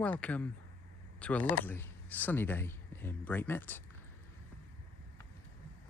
Welcome to a lovely sunny day in Breightmet.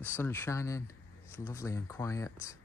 The sun's shining, it's lovely and quiet,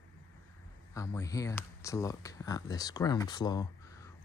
and we're here to look at this ground floor,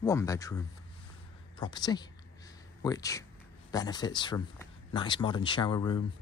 one bedroom property, which benefits from nice modern shower room,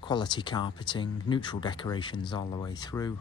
quality carpeting, neutral decorations all the way through,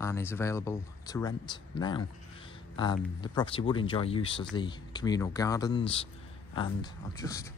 and is available to rent now. Um, the property would enjoy use of the communal gardens and I'll just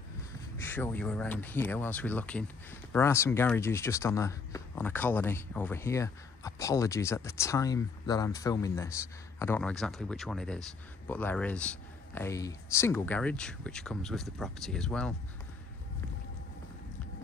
show you around here whilst we're looking. There are some garages just on a, on a colony over here. Apologies at the time that I'm filming this. I don't know exactly which one it is, but there is a single garage which comes with the property as well.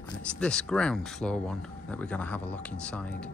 And it's this ground floor one that we're going to have a look inside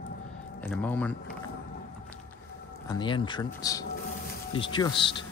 in a moment. And the entrance is just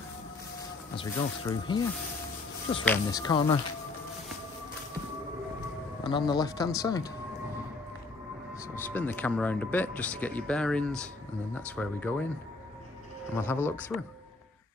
as we go through here, just round this corner and on the left hand side. So I'll spin the camera around a bit just to get your bearings and then that's where we go in and we'll have a look through.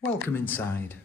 Welcome inside.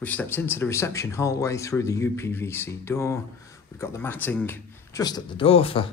We've stepped into the reception hallway through the UPVC door. We've got the matting just at the door for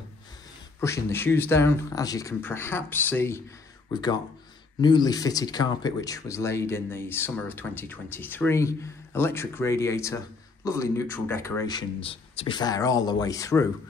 pushing the shoes down. As you can perhaps see, we've got newly fitted carpet which was laid in the summer of 2023, electric radiator, lovely neutral decorations, to be fair, all the way through.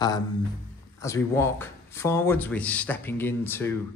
Um, as we walk forwards, we're stepping into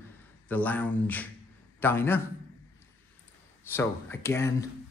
the lounge diner. So again,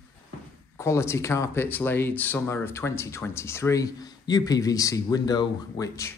quality carpets laid summer of 2023, UPVC window which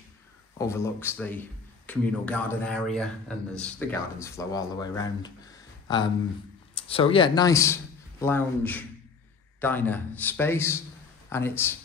overlooks the communal garden area and there's the gardens flow all the way around. Um, so yeah, nice lounge diner space and it's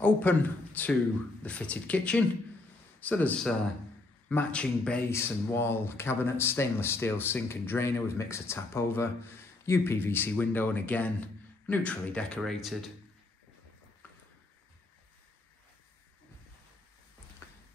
open to the fitted kitchen. So there's uh, matching base and wall cabinets, stainless steel sink and drainer with mixer tap over, UPVC window and again, neutrally decorated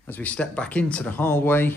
As we step back into the hallway,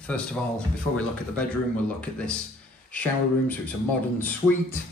first of all, before we look at the bedroom, we'll look at this shower room. So it's a modern suite.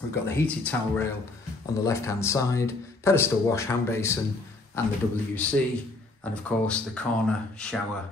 We've got the heated towel rail on the left-hand side, pedestal wash hand basin and the WC, and of course the corner shower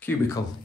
cubicle.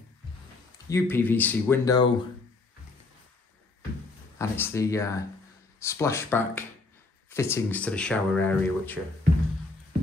UPVC window, and it's the uh, splashback fittings to the shower area, which are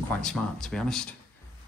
quite smart to be honest.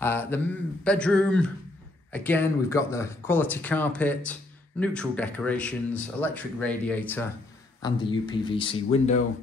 Uh, the bedroom, again, we've got the quality carpet, neutral decorations, electric radiator, and the UPVC window.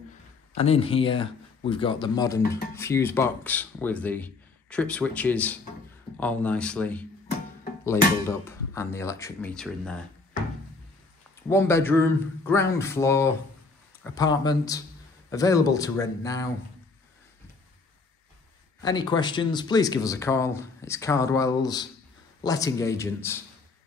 And in here, we've got the modern fuse box with the trip switches all nicely labelled up and the electric meter in there. One bedroom, ground floor, apartment, available to rent now. Any questions, please give us a call. It's Cardwell's Letting Agents,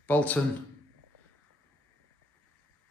Bolton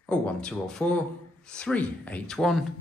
01204 381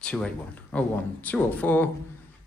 281. 01204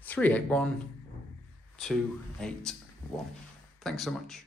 381 281. Thanks so much.